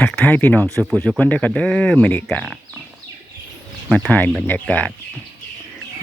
ทักทายพี่น้องสุภูสุคนได้กันเด้อมื้อนี้กะมาถ่ายบรรยากาศ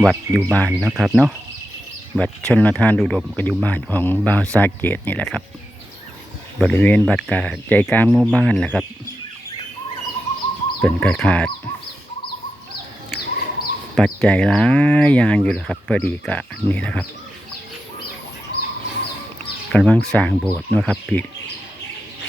วัดอยู่บ้านนะครับเนาะวัดชนลทานอุดมก็อยู่บ้านของบาวสาเกตนี่แหละครับ บริเวณวัดกาใจกลางหมู่บ้านแหละครับเป็นกระขาด ปัจจัยหลายอย่างอยู่แหละครับพอดีกะนี่แหละครับกำลังสร้างโบสถ์นะครับพี่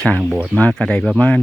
สร้างโบสถ์มากก็ได้ประมาณ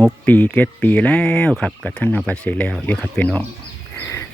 หกปีเจ็ดปีแล้วครับกับท่านอาไปเสร็จแล้วเยอะครับพี่น้อง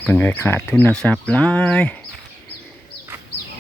เป็นไงขาดทุนทรัพย์ลาย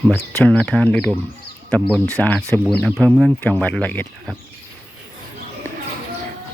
บัตรชนลทานอุดมตำบลสะอาดสมบูรณ์อำเภอเมืองจังหวัดร้อยเอ็ดนะครับ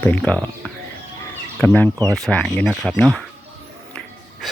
เป็นก็กำลังก่อสร้างอยู่นะครับเนาะ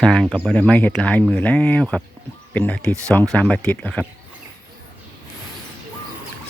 สร้างกับบได้ไม้เห็ดหลายมือแล้วครับ เป็นอาทิตย์สองสามอาทิตย์แล้วครับ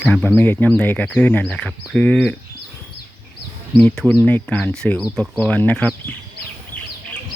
สร้างประเมศย่ำใดก็คือนั่นแหละครับ คือ มีทุนในการซื้ออุปกรณ์นะครับ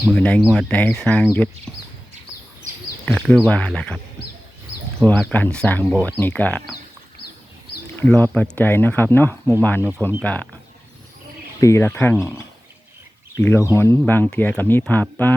มือใดงวดใดสร้างยุดก็คือว่าแหละครับเพราะว่าการสร้างโบสถ์นี่ก็รอปัจจัยนะครับเนาะหมู่บ้านของผมก็ปีละครั้งปีละหน บางเทียก็มีผาป้า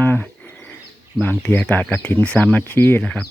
บางเทียกกระถินสามัคคีแหละครับ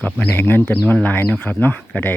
ก็มาได้เงินจำนวนหลายเนาะครับเนาะก็ได้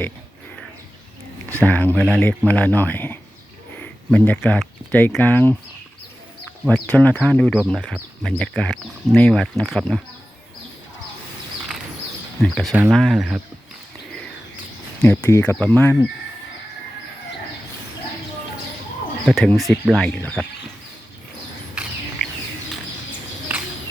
สร้างเวลาเล็กเวลาหน่อย บรรยากาศใจกลาง วัดชนลทานอุดมนะครับ บรรยากาศในวัดนะครับเนาะนี่ก็ศาล่าแหละครับเนื้อทีกับประมาณก็ถึงสิบไร่แล้วครับ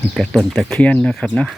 นี่ก็ต้นตะเคียนนะครับเนาะ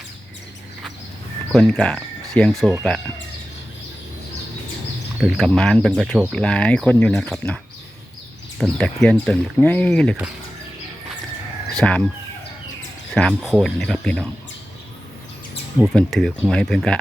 คนกะเสียงโศกอะ เป็นกำมานเป็นกระโชกหลายคนอยู่นะครับเนาะต้นตะเคียนต้นบักใหญ่เลยครับสามสามโคนนะครับพี่น้องอูเป็นถือหวยเป็นกะ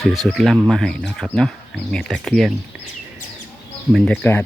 สื่อสุดล่ำมาให้นะครับเนาะเมียตะเคียนบรรยากาศ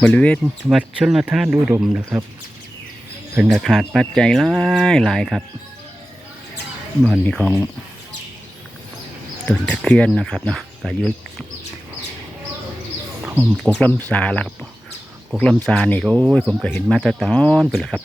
บริเวณวัดชนลทานอุดมนะครับเป็นกระขาดปัจจัยหลายหลายครับบ่อนนี้ของ ต้นตะเคียนนะครับเนาะก็อยุผมกกลำสาละครับกกลำสานี่ก็โอ้ยผมก็เห็นมาแต่ตอนไปแล้วครับ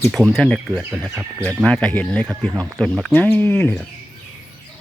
ที่ผมท่านได้เกิดไปแล้วครับ เกิดมาก็เห็นเลยครับพี่น้องต้นมักง่ายเลยครับ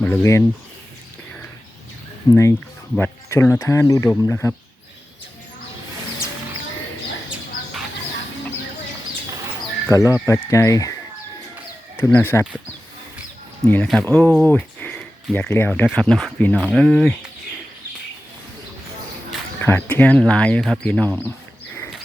บริเวณ ในวัดชนลท่านอุดมนะครับก็รอบปัจจัยทุนทรัพย์นี่แหละครับ โอ้ย อยากแล้วนะครับเนาะพี่น้องเอ้ยขาดเทียนลายครับพี่น้อง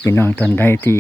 พี่น้องตอนใดที่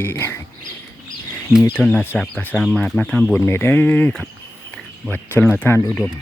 มีโทรศัพท์ก็สามารถมาทำบุญได้ครับวัดชนลทานอุดม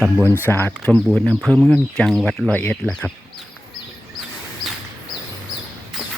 ตำบลสาดสมบูรณ์อำเภอเมืองจังหวัดร้อยเอ็ดละครับ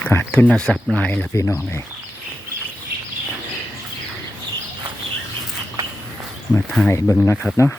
ขาดทุนทรัพย์ลายละพี่น้องเลยมาถ่ายเบิ่งนะครับเนาะ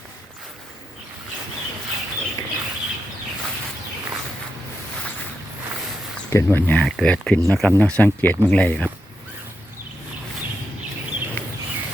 เกิดวันหยาเกิดขึ้นนะครับเนาะสังเกตเมืองไรครับ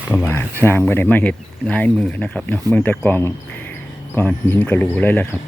เพราะว่าสร้างไม่ได้มาเห็ดลายมือนะครับเนาะเมืองตะกองกอนหินกระลูเลยแหละครับ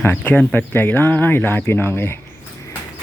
ขาดเคลื่อนปัจจัยหลายลายพี่น้องเลย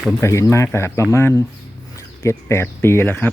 ผมก็เห็นมากกับประมาณเจ็ดแปดปีแล้วครับ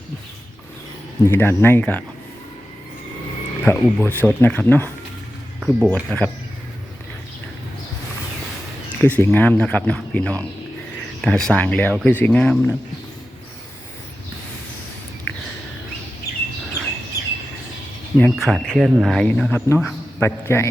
นี่ด้านในกับพระอุโบสถนะครับเนาะคือโบสถ์นะครับ คือสีงามนะครับเนาะพี่น้องถ้าสั่งแล้วคือสีงามนะยังขาดเคลื่อนหลายนะครับเนาะปัจจัย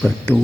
ประตู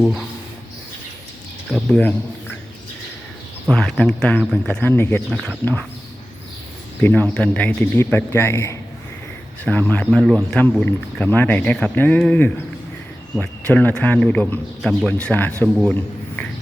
กระเบื้องว่าดต่าง ๆ เป็นกระท่านในเห็ดนะครับเนาะพี่น้องท่านใดที่มีปัจจัย สามารถมารวมทำบุญกับมาได้ได้ครับเนอ วัดชนละทานอุดม ตำบลสาสมบูรณ์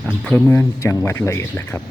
อำเภอเมืองจังหวัดละเอียดแหละครับ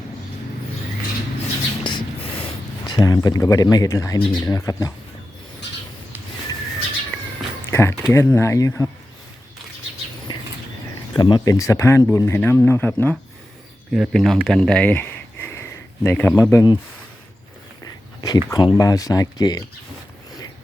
สร้างเป็นก็บ่ได้ไม่เห็นหลายมือแล้วนะครับเนาะขาดแค่หลายอยู่ครับ ก็มาเป็นสะพานบุญให้น้ำเนาะครับเนาะเพื่อเป็นน้องกันใดได้ขับมาเบิงคลิปของบาวสาเกต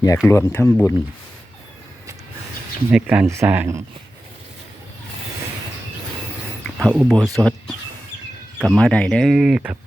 อยากรวมทำบุญในการสร้าง ระอุโบสถกับมาได้เด้อครับ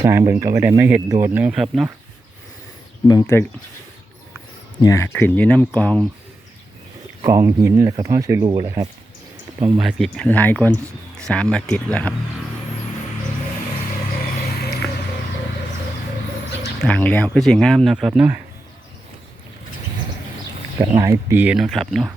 สร้างเบิ่งกับว่าได้ไม่เห็ดโดดเนะครับเนาะเบิ่งแต่เนี่ยขึ้นอยู่น้ำกองกองหินแหละครับพ่อสิรูแหละครับประมาณสิหลายก้อนสามอาทิตย์แล้วครับต่างแล้วก็สิงามนะครับเนาะก็หลายปีนะครับเนาะ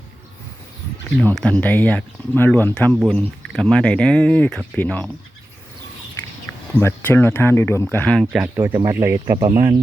พี่น้องตันใดอยากมารวมทำบุญกับมาได้เด้อครับพี่น้องวัดชนลทานอุดมก็ห่างจากตัวจังหวัดเลยก็ประมาณ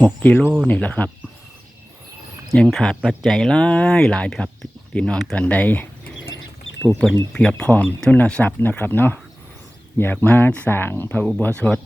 หกกิโลนี่แหละครับ ยังขาดปัจจัยหลายหลายครับ พี่น้องตันใดผู้เป็นเพียบพร้อมทุนทรัพย์นะครับเนาะอยากมาสร้างพระอุโบสถ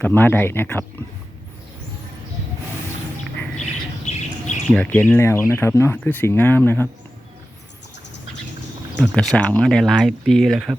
กับมาได้นะครับ อยากเห็นแล้วนะครับเนาะคือสิ่งงามนะครับเปิดกระสางมาได้หลายปีแล้วครับ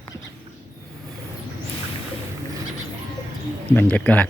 บรรยากาศ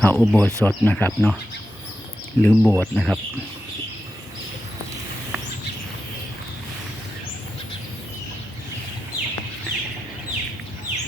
พระอุโบสถนะครับเนาะหรือโบสถ์นะครับ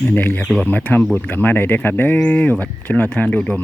นั่อยากรวมมาทำบุญกับมาได้เด้ครับเด้อวัดชนลทานอุดม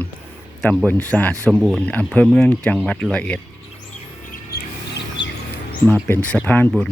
ตำบลสาสมบูรณ์อำเภอเมืองจังหวัดร้อยเอ็ด มาเป็นสะพานบุญ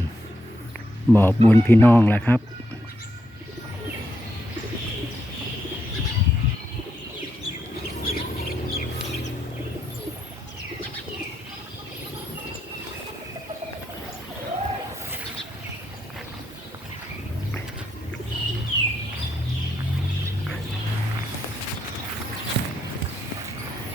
บอกบุญพี่น้องแล้วครับ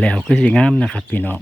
แล้วก็สิงามนะครับพี่น้อง